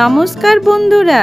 নমস্কার বন্ধুরা,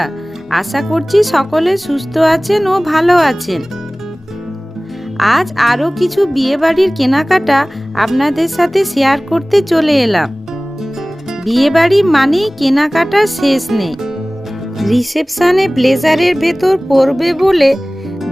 আশা করছি সকলে সুস্থ আছেন ও ভালো আছেন। আজ আরও কিছু বিয়েবাড়ির কেনাকাটা আপনাদের সাথে শেয়ার করতে চলে এলাম। বিয়েবাড়ি মানেই কেনাকাটার শেষ নেই। রিসেপশনে ব্লেজারের ভেতর পরবে বলে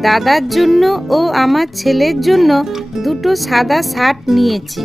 দাদার জন্য ও আমার ছেলের জন্য দুটো সাদা শার্ট নিয়েছি।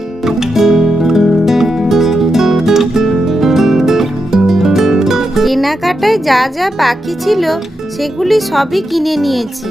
কেনাকাটায় যা যা বাকি ছিল সেগুলি সবই কিনে নিয়েছি।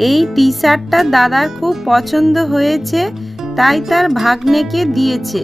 এই টি শার্টটা দাদার খুব পছন্দ হয়েছে তাই তার ভাগ্নেকে দিয়েছে।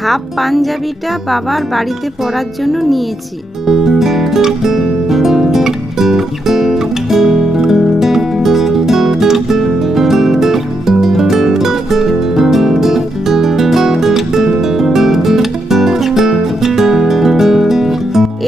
হাফ পাঞ্জাবিটা বাবার বাড়িতে পরার জন্য নিয়েছি।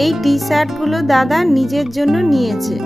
এই টি শার্টগুলো দাদা নিজের জন্য নিয়েছে।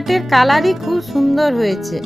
শার্টের কালারই খুব সুন্দর হয়েছে।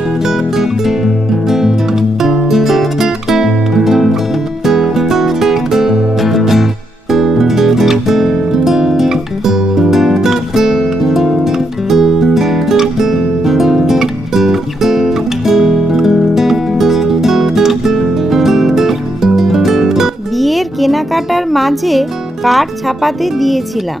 কেনাকাটার মাঝে কার্ড ছাপাতে দিয়েছিলাম।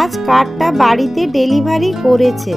আজ কার্ডটা বাড়িতে ডেলিভারি করেছে।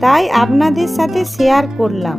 তাই আপনাদের সাথে শেয়ার করলাম।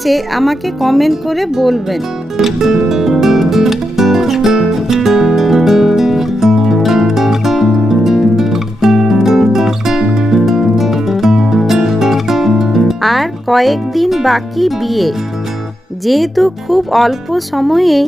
লেগেছে আমাকে কমেন্ট করে বলবেন। আর কয়েকদিন বাকি বিয়ে। যেহেতু খুব অল্প সময়ে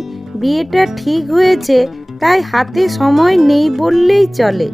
বিয়েটা ঠিক হয়েছে, তাই হাতে সময় নেই বললেই চলে।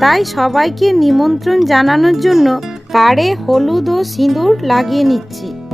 তাই সবাইকে নিমন্ত্রণ জানানোর জন্য কারে হলুদ ও সিঁদুর লাগিয়ে নিচ্ছি।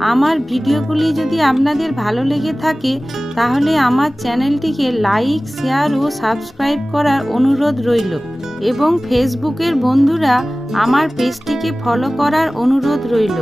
আমার ভিডিওগুলি যদি আপনাদের ভালো লেগে থাকে, তাহলে আমার চ্যানেলটিকে লাইক, শেয়ার ও সাবস্ক্রাইব করার অনুরোধ রইল। এবং ফেসবুকের বন্ধুরা আমার পেজটিকে ফলো করার অনুরোধ রইল।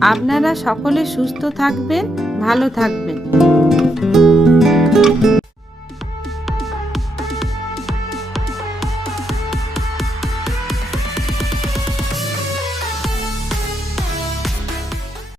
আপনারা সকলে সুস্থ থাকবেন, ভালো থাকবেন।